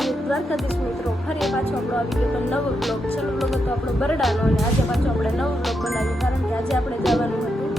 જે દ્વારકાધીશ મિત્રો, ફરી પાછો આપણો આવી ગયો નવો બ્લોગ છેલ્લો બ્લોગ હતો આપણો બરડાનો અને આજે પાછો આપણે નવો બ્લોગ બનાવ્યો કારણ કે આજે આપણે જવાનું હતું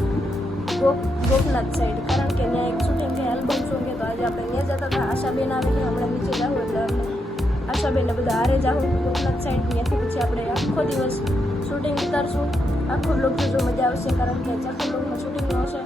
ગોપ, ગોપનાથ સાઈડ કારણ કે ત્યાં એક શૂટિંગ કે આલ્બમ કે તો આજે આપણે ત્યાં જતા હતા. આશાબેન આવે છે, હમણાં નીચે જાવ એટલે અમને આશાબેન બધા હારે જાવું ગોપનાથ સાઈડ ત્યાંથી પછી આપણે આખો દિવસ શૂટિંગ ઉતારશું. આખો બ્લોગ જોજો, મજા આવશે, કારણ કે આખો બ્લોગમાં શૂટિંગ આવશે.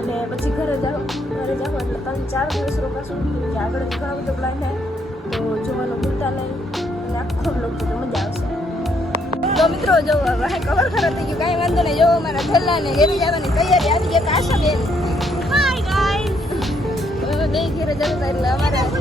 અને પછી ઘરે જાઓ ઘરે જાઓ એટલે ત્રણ ચાર દિવસ રોકાશું. કે આગળ ઘણા બધો પ્લાન થાય. તો જોવાનું ભૂલતા નહીં. અને આખો બ્લોગ જોજો મજા આવશે. તો મિત્રો જો હવે ખબર ખરાબ થઈ ગયું કાંઈ વાંધો નહીં. જો મારા છેલ્લાને ઘેરી જવાની તૈયારી આવી ગયા આશા બેન બે ઘેરે જતા એટલે અમારે અરે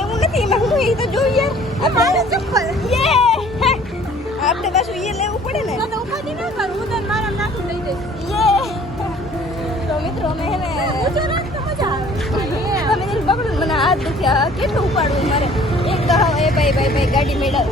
એવું નથી એમાં હું એ તો જોઈએ. આપણે ચપ્પલ આપણે પાછું એ લેવું પડે ને. તો ઉપાધી ના કરું. હું તને મારા નાખું દઈ દઈશ. યે તો મિત્રો અમે હે ને ને મને કેટલું ઉપાડવું મારે? એક તો હા એ ભાઈ ભાઈ ભાઈ, ગાડી મેળવ.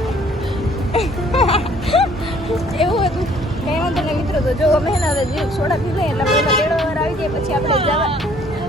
એવું હતું. કઈ વાંધો નહીં મિત્રો, તો જો અમે ને જે સોડા પીવે એટલે પહેલા તેડો વાર આવી જાય પછી આપણે જવા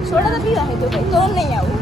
સોડા તો પીવા હે ભાઈ, તો નહીં આવું.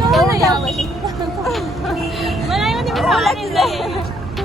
તો નહીં આવે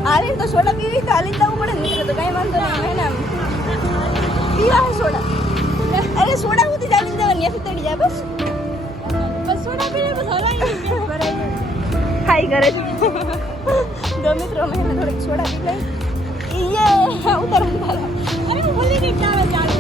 હાલી તો સોડા પીવી, તો હાલી જવું પડે ને મિત્રો, તો કઈ વાંધો નહીં ને પીવા હે સોડા. અરે સોડા સુધી ચાલી જવાની ત્યાંથી તડી જાય બસ. હાઈ કરે છે દો મિત્રો અમે એને થોડીક છોડા પી લઈ યે ઉતર અરે હું ભૂલી ગઈ ચાલે ચાલે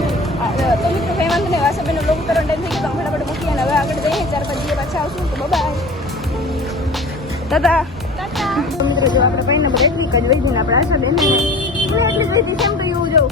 તો મિત્રો કઈ વાંધો નહીં. વાસાબેનનો લોક ઉતરવાનો ટાઈમ થઈ ગયો તો ફટાફટ મૂકી અને હવે આગળ જઈએ. ચાર પાંચ દિવસ પાછા આવશું. તો બાય દાદા મિત્રો જો આપણે ભાઈને એટલી જ વહી જઈને આપણે આશા બેન મેં એટલી જ વહી દીધી કેમ તો એવું જો?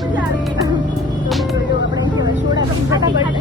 મજા આવી તો મિત્રો જો આપણે અહીં છોડા ફટાફટ.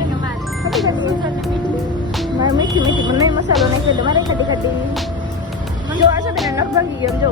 મારે મીઠી મીઠી પણ મસાલો નાખ્યો એટલે મારે ખાટી ખાટી જો આશા બેન નખ ભાગી ગયો જો.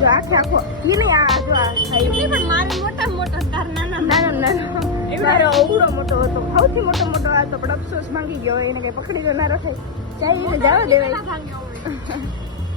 જો આખે આખો ઈ નહીં આ જો આ પણ મારે મોટા મોટા તાર નાના નાના નાના. મારો મોટો હતો. સૌથી મોટો મોટો આ તો પણ અફસોસ માંગી ગયો એને કઈ પકડી તો ના રખાય ચાઈ ને જવા દેવાય.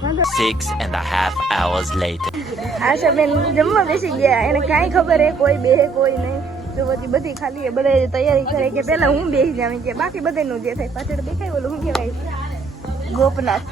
Six and a half hours later. આશા બેન જમવા બેસી ગયા. એને કાંઈ ખબર હે કોઈ બે કોઈ નહીં. તો બધી બધી ખાલી બધા તૈયારી કરે કે પેલા હું બેસી જાવ કે બાકી બધાનું જે થાય પાછળ દેખાય ઓલું હું કહેવાય? ગોપનાથ.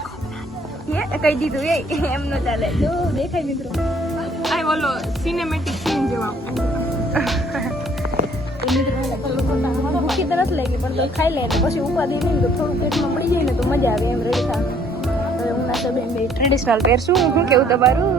એ કહી દીધું એ? એમ ન ચાલે. જો દેખાય મિત્રો. આ ઓલો સિનેમેટિક સીન જેવા ભૂખી તરસ લાગી પણ તો ખાઈ લે. પછી ઉપાધિ નહીં તો થોડું પેટમાં મળી જાય ને તો મજા આવે એમ રેડી હવે હું ના બે ટ્રેડિશનલ પહેરશું શું? કેવું તમારું?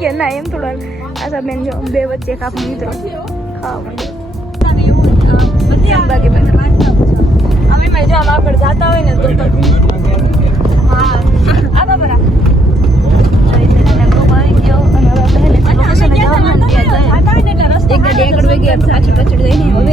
કે ના એમ થોડા આશા બેન જો, બે વચ્ચે કાપ મિત્રો ખાવા બાકી અમે મેં જો આગળ જતા હોય ને તો હા. આ બરાબર એક ગાડી આગળ વહી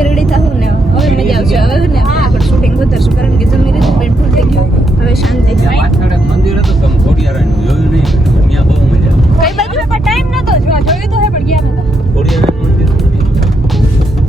રેડી થવું ને મજા ને આગળ શૂટિંગ વધારશું કારણ કે જમી લીધું પેટ ફૂલ થઈ ગયું હવે શાંતિ મંદિર હતું તમે ખોડિયારાનું જોયું નહીં ત્યાં જોયું તો હે પણ ગયા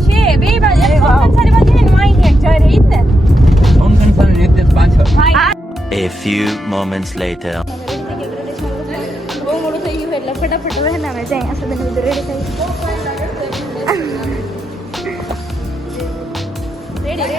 છે બે બાજુ બાજુ ને એક પાછળ A few moments later.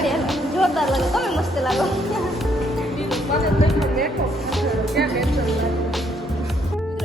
Ready લાગે.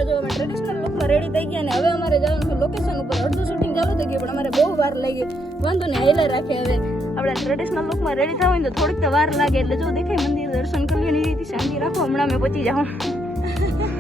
તમે ટ્રેડિશનલ લુકમાં રેડી થઈ ગયા અને હવે અમારે જવાનું લોકેશન ઉપર. અડધું શૂટિંગ ચાલુ થઈ પણ અમારે બહુ વાર લાગી. વાંધો ને હેલા રાખે હવે. આપણે ટ્રેડિશનલ લુકમાં રેડી થવા હોય તો થોડીક તો વાર લાગે. એટલે જો દેખાય મંદિર દર્શન કરી લે રીતે શાંતિ રાખો, હમણાં અમે પહોંચી જાઉં.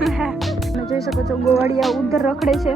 તમે જોઈ શકો છો, ગોવાળિયા ઉધર રખડે છે.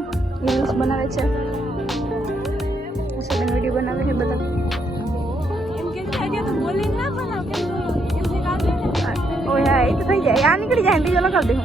બનાવે છે. વીડિયો બનાવે છે બધા. બોલી ના બનાવ કે એમ કે કાલે ઓય હા એ તો થઈ જાય આ નીકળી જાય બીજો લગાવી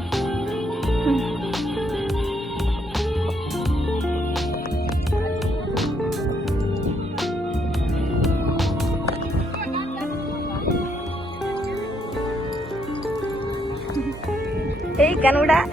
એ કનુડા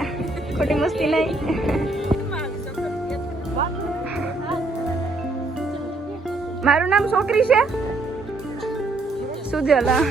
ખોટી મસ્તી નહીં મારું નામ છોકરી છે સુજલા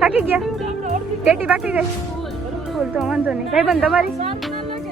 થાકી ગયા ટેટી બાકી ગઈ ફૂલ તો વાંધો નહીં કઈ બંધ તમારી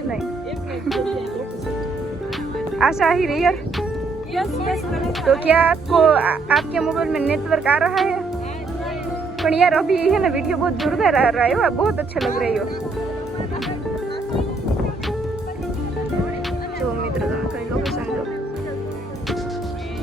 નહીં આશા આહી રિયર यस यस तो क्या आपको आ, आपके मोबाइल में नेटवर्क आ रहा है पर यार अभी है ना वीडियो बहुत जोरदार आ रहा है आप बहुत अच्छा लग रही हो જો મિત્રો તમે કઈ લોકેશન જો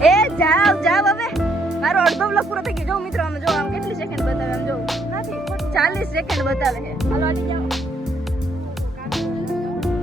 એ જાવ જાવ હવે મારો અડધો બ્લોક પૂરો થઈ ગયો. જો મિત્રો આમ જો આમ કેટલી સેકન્ડ બતાવે આમ જો. નથી ચાલીસ સેકન્ડ બતાવે છે. હાલો આટી જાઓ.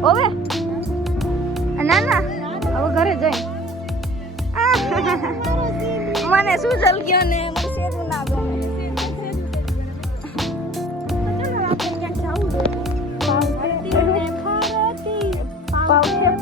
ઓવે. ના ના. હવે ઘરે જઈ. મને શું જલ ગયો ને? મને ના ગમે.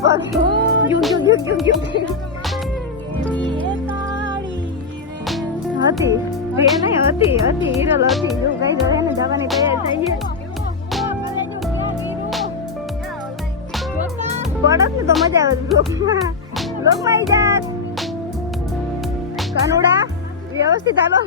પગ યુ યુ યુ યુ યુ. હતી. બે નહીં, હતી હતી હિરલ હતી. જો કઈ જો એને જવાની તૈયાર થઈ પડત ને તો મજા આવે લોકમાં જાત કનુડા, વ્યવસ્થિત હાલો.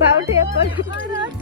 પાવઠે પર યસ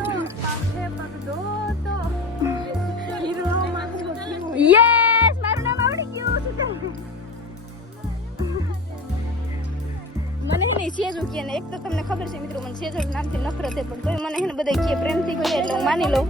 સેજુ કે ને એક તો તમને ખબર છે મિત્રો મને સેજલ નામથી નફરત છે પણ તોય મને એને બધા કે પ્રેમથી કહે એટલે હું માની લઉં.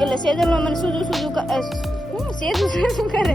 એટલે સેજલમાં મને સુજુ સુજુ હું સેજુ સેજુ કરે?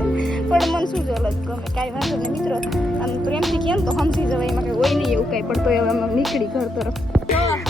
પણ મને સુજુ અલગ ગમે કાંઈ વાંધો નહીં મિત્રો. આમ પ્રેમથી કેમ તો સમજી જવાય એમાં કંઈ હોય નહીં એવું કાંઈ પણ તોય હવે નીકળી ઘર તરફ.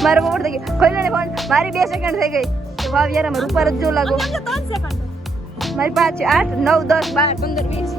મારો બપોર થઈ ગયો. ખોઈ ને ફોન મારી બે સેકન્ડ થઈ ગઈ. વાવ યાર અમારે ઉપર જ જો લાગો. મારી પાંચ આઠ નવ દસ બાર પંદર વીસ.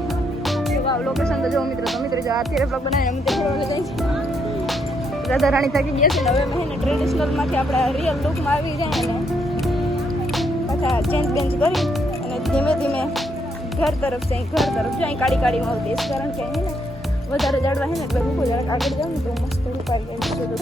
વાવ લોકેશન તો જો મિત્રો તો મિત્રો જો અત્યારે બ્લોગ બનાવીને મિત્રો રાધા રાણી થાકી ગયા છે ને હવે મહિને ટ્રેડિશનલમાંથી આપણા રિયલ લુકમાં આવી જાય ને. પાછા ચેન્જ બેન્જ કરી અને ધીમે ધીમે ઘર તરફ છે, ઘર તરફ જાય કાળી કાળીમાં આવતી હશે. કારણ કે હે ને વધારે જાડવા હે ને એટલે મૂકો જરાક આગળ જાઉં ને તો મસ્ત રૂપાઈ જાય છે છું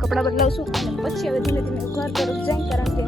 કપડાં બદલાવશું અને પછી હવે ધીમે ધીમે ઘર તરફ જાય કારણ કે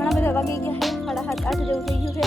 ઘણા બધા વાગી ગયા છે. સાડા સાત, આઠ જેવું થઈ ગયું છે.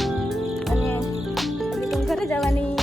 અને હજી ઘરે જવાની?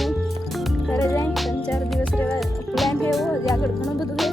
ઘરે જાય, ત્રણ ચાર દિવસ રહેવા પ્લાન છે એવો હજી આગળ ઘણું બધું છે.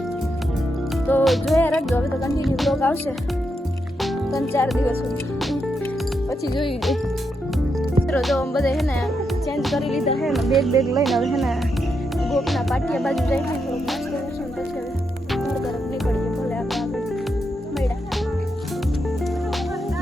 તો જોયા રાખજો. હવે તો કન્ટિન્યુ બ્લોગ આવશે. ત્રણ ચાર દિવસ પછી જોઈ છે. મિત્રો, જો બધા છે ને ચેન્જ કરી લીધા છે ને બેગ બેગ લઈને હવે છે ને ગોપના પાટિયા બાજુ જાય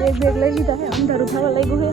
બેગ બેગ લઈ લીધા છે અંધારું થવા લાગ્યું છે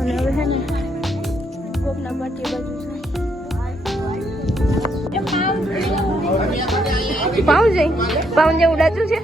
અને હવે છે ને ગોપના પાટી બાજુ છે. પાઉં જઈ પાઉં જેવું ડાચું છે?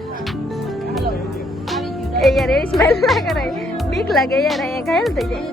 એ યાર એવી સ્મેલ ના કરાય. બીક લાગે યાર, અહીંયા ઘાયલ થઈ જાય.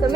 તો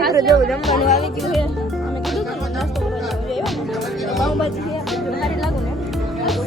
જમવાનું આવી ગયું છે અમે કીધું નાસ્તો કરવા જવું જોઈએ એમ. છે. સારી લાગુ ને.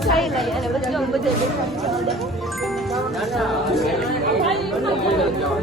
ખાઈ લઈએ અને બધા બધે.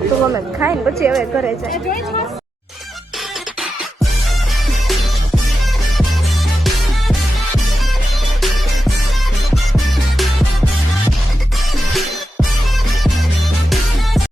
તો ખાઈ ખાઈને પછી હવે ઘરે જાય.